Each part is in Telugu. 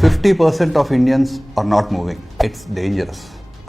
Fifty percent of Indians are not moving. It's dangerous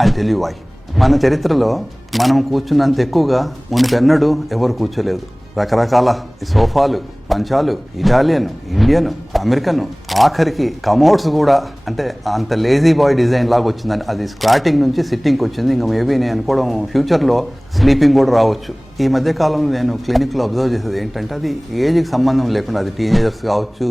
I tell you why మన చరిత్రలో మనం కూర్చున్నంత ఎక్కువగా మునిపెన్నడూ ఎవరు కూర్చోలేదు. రకరకాల సోఫాలు మంచాలు ఇటాలియన్ ఇండియన్ అమెరికను ఆఖరికి కమోడ్స్ కూడా అంటే అంత లేజీ బాయ్ డిజైన్ లాగా వచ్చిందని అది స్క్రాటింగ్ నుంచి సిట్టింగ్కి వచ్చింది. ఇంకా మేబీ నేను అనుకోవడం ఫ్యూచర్లో స్లీపింగ్ కూడా రావచ్చు. ఈ మధ్య కాలంలో నేను క్లినిక్లో అబ్జర్వ్ చేసేది ఏంటంటే అది ఏజ్కి సంబంధం లేకుండా అది టీనేజర్స్ కావచ్చు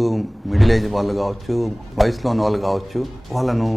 మిడిల్ ఏజ్ వాళ్ళు కావచ్చు వయసులో ఉన్న వాళ్ళు కావచ్చు వాళ్ళను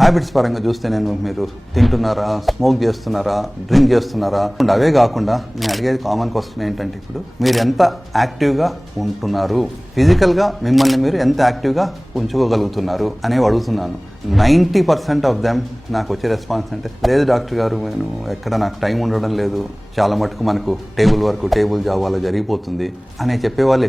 హ్యాబిట్స్ పరంగా చూస్తే నేను మీరు తింటున్నారా స్మోక్ చేస్తున్నారా డ్రింక్ చేస్తున్నారా అండ్ అవే కాకుండా నేను అడిగేది కామన్ క్వశ్చన్ ఏంటంటే ఇప్పుడు మీరు ఎంత యాక్టివ్గా ఉంటున్నారు? ఫిజికల్గా మిమ్మల్ని మీరు ఎంత యాక్టివ్గా ఉంచుకోగలుగుతున్నారు అనేవి అడుగుతున్నాను. నైంటీ పర్సెంట్ ఆఫ్ దెమ్ నాకు వచ్చే రెస్పాన్స్ అంటే లేదు డాక్టర్ గారు నేను ఎక్కడ నాకు టైం ఉండడం లేదు చాలా మటుకు మనకు టేబుల్ వరకు టేబుల్ జాబ్ అలా జరిగిపోతుంది అనే చెప్పేవాళ్ళు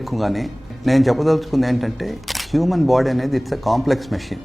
ఎక్కువగానే నేను చెప్పదలుచుకుంది ఏంటంటే హ్యూమన్ బాడీ అనేది ఇట్స్ అ కాంప్లెక్స్ మెషిన్.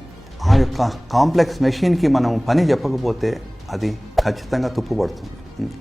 ఆ యొక్క కాంప్లెక్స్ మెషిన్కి మనం పని చెప్పకపోతే అది ఖచ్చితంగా తుప్పుపడుతుంది.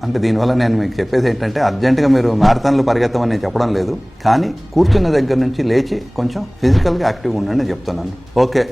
అంటే దీనివల్ల నేను మీకు చెప్పేది ఏంటంటే అర్జెంటుగా మీరు మ్యారథాన్లు పరిగెత్తమని నేను చెప్పడం లేదు. కానీ కూర్చున్న దగ్గర నుంచి లేచి కొంచెం ఫిజికల్గా యాక్టివ్గా ఉండండి నేను చెప్తున్నాను. ఓకే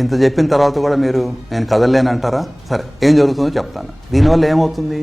ఇంత చెప్పిన తర్వాత కూడా మీరు నేను కదలలేనంటారా? సరే ఏం జరుగుతుందో చెప్తాను. దీనివల్ల ఏమవుతుంది?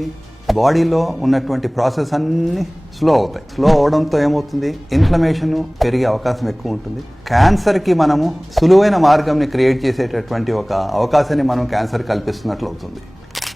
బాడీలో ఉన్నటువంటి ప్రాసెస్ అన్నీ స్లో అవుతాయి. స్లో అవడంతో ఏమవుతుంది? ఇన్ఫ్లమేషన్ పెరిగే అవకాశం ఎక్కువ ఉంటుంది. క్యాన్సర్కి మనము సులువైన మార్గంని క్రియేట్ చేసేటటువంటి ఒక అవకాశాన్ని మనం క్యాన్సర్ కల్పిస్తున్నట్లు అవుతుంది.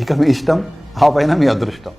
ఇక మీ ఇష్టం ఆ పైన మీ అదృష్టం.